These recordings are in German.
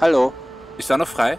Hallo, ist da noch frei?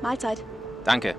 Mahlzeit. Danke.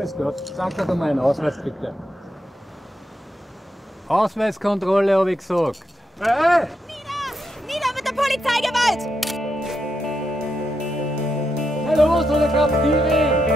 Grüß Gott, sag doch mal einen Ausweis bitte. Ausweiskontrolle habe ich gesagt. Hey! Nieder mit der Polizeigewalt! Hallo, so eine Kapitän!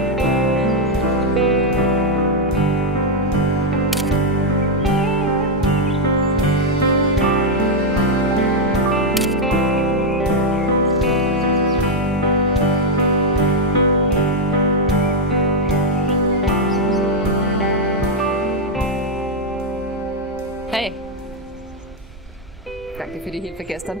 Die Hilfe gestern.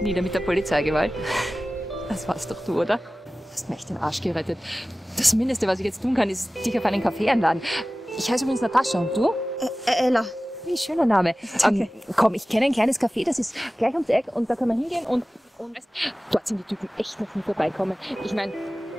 Nieder mit der Polizeigewalt. Das warst doch du, oder? Du hast mir echt den Arsch gerettet. Das Mindeste, was ich jetzt tun kann, ist dich auf einen Kaffee einladen. Ich heiße übrigens Natascha und du? Äh, Ella. Wie schöner Name. Danke. Ähm, komm, ich kenne ein kleines Café, das ist gleich ums Eck und da können wir hingehen und, und dort sind die Typen echt noch nie vorbeikommen. Ich meine,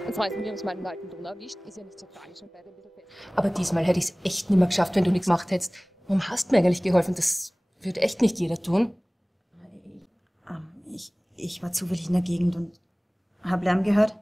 ein Freund von mir uns mal einen alten Donau erwischt, ist ja nicht so tragisch und beide ein bisschen fest. Aber diesmal hätte ich es echt nicht mehr geschafft, wenn du nichts gemacht hättest. Warum hast du mir eigentlich geholfen? Das würde echt nicht jeder tun. Ähm, ich, ich war zufällig in der Gegend und hab Lärm gehört.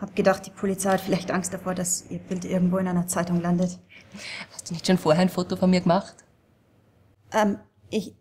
Hab gedacht, die Polizei hat vielleicht Angst davor, dass ihr Bild irgendwo in einer Zeitung landet. Hast du nicht schon vorher ein Foto von mir gemacht? Ähm, ich,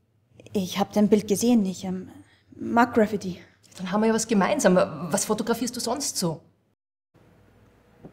ich hab dein Bild gesehen. Ich ähm, mag Graffiti. Dann haben wir ja was gemeinsam. Was fotografierst du sonst so?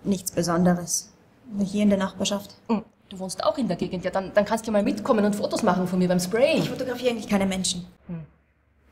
Nichts Besonderes. Nur hier in der Nachbarschaft. Hm, Du wohnst auch in der Gegend, ja, dann, dann kannst du mal mitkommen und Fotos machen von mir beim Spray. Ich fotografiere eigentlich keine Menschen.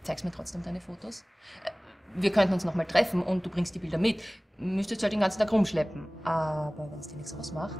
Zeigst mir trotzdem deine Fotos. Äh, Wir könnten uns noch mal treffen und du bringst die Bilder mit. müsstest du halt den ganzen Tag rumschleppen. Aber wenn es dir nichts ausmacht,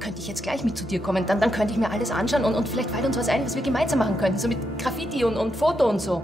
könnte ich jetzt gleich mit zu dir kommen. Dann, dann könnte ich mir alles anschauen und, und vielleicht fällt uns was ein, was wir gemeinsam machen könnten. So mit Graffiti und, und Foto und so.